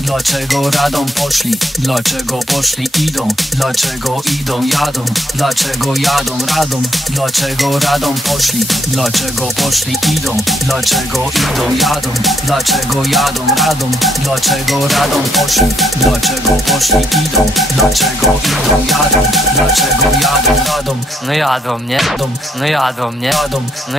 Dlaczego radą poszli? Dlaczego poszli idą? Dlaczego idą jadą? Dlaczego jadą radą? Dlaczego radą poszli? Dlaczego poszli idą? Dlaczego idą jadą? Dlaczego jadą radą? Dlaczego radą poszli? Dlaczego poszli idą? Dlaczego idą jadą? Dlaczego jadą radą? No jadą mnie, Jadą, no jadą mnie, jadą, no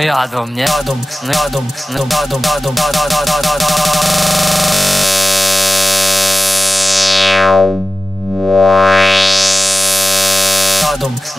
jadą mnie, jadą, jadą, jadą, jadą, jadą, ra, ra, ra, ra, ra, ra. Jadą,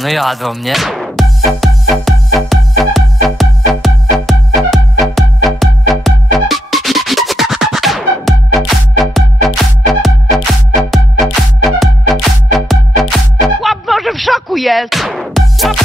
no jadą mnie. Chłop może w szoku jest! Chłop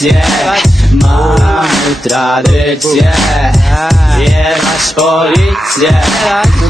policję Mamy tradycję, jebać policję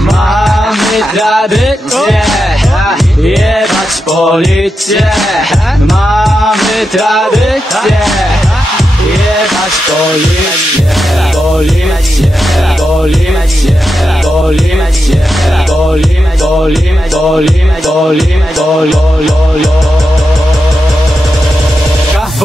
Mamy tradycję, jebać policję Mamy tradycję Jebać policję, policję, policję, policję, polim, polim, polim,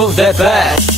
move that fast.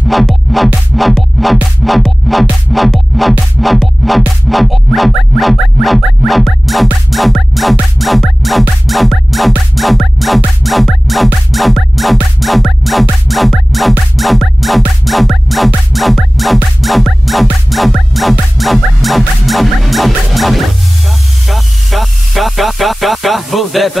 KWDP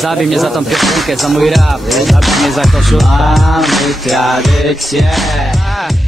Zabij mnie za tą piosenkę, za mój rap. Zabij mnie za koszul Mamy tradycję.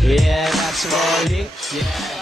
Jebać policję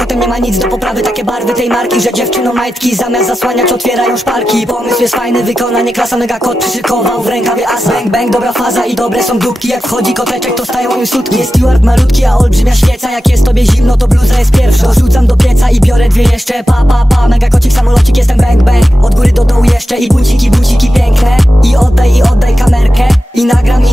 megakotem nie ma nic do poprawy. Takie barwy tej marki, że dziewczynom majtki Zamiast zasłaniać otwierają szparki. Pomysł jest fajny, wykonanie klasa megakot Przyszykował w rękawie as. Bang bang, dobra faza i dobre są dupki. Jak wchodzi koteczek to stają im sutki. Jest steward malutki, a olbrzymia świeca. Jak jest tobie zimno to bluza jest pierwsza. Dorzucam do pieca i biorę dwie jeszcze. Pa pa pa, megakocik samolocik jestem bang bang. Od góry do dołu jeszcze i buciki buciki piękne. I oddaj i oddaj kamerkę. I nagram i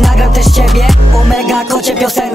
nagram też ciebie. O mega kocie piosenkę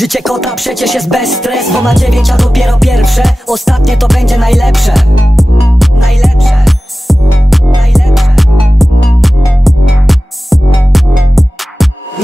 Życie kota przecież jest bez stres Bo ma dziewięć, a dopiero pierwsze. Ostatnie to będzie najlepsze. Najlepsze. Najlepsze.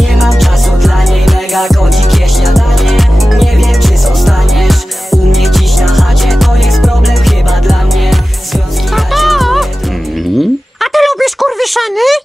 Nie mam czasu dla niej Mega kocik je śniadanie. Nie wiem czy zostaniesz U mnie dziś na chacie. To jest problem chyba dla mnie. Związki dziękuję A ty lubisz kurwiszony?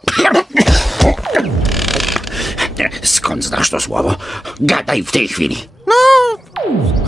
Gadaj w tej chwili. No,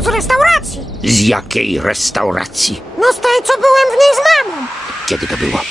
z restauracji. Z jakiej restauracji? No z tej, co byłem w niej z mamą. Kiedy to było?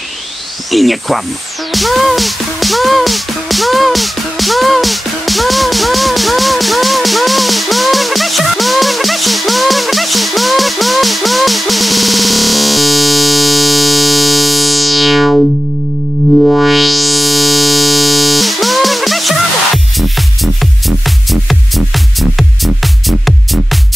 I nie kłam. No, no,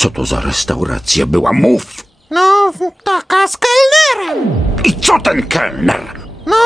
co to za restauracja była? Mów! No, taka z kelnerem. I co ten kelner? No,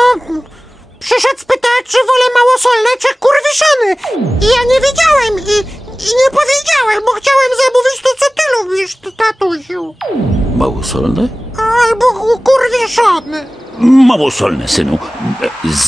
przyszedł spytać, czy wolę małosolne, czy kurwiszony. I ja nie wiedziałem i, i nie powiedziałem, bo chciałem zamówić to, co ty lubisz, tatusiu. Małosolne? Albo ku- kurwiszony. Małosolne, synu.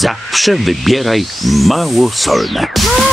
Zawsze wybieraj małosolne. Tatusiu.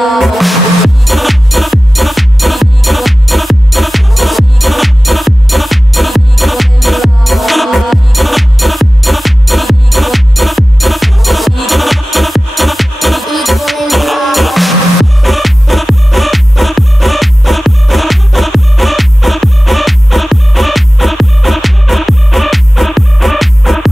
감사합니다.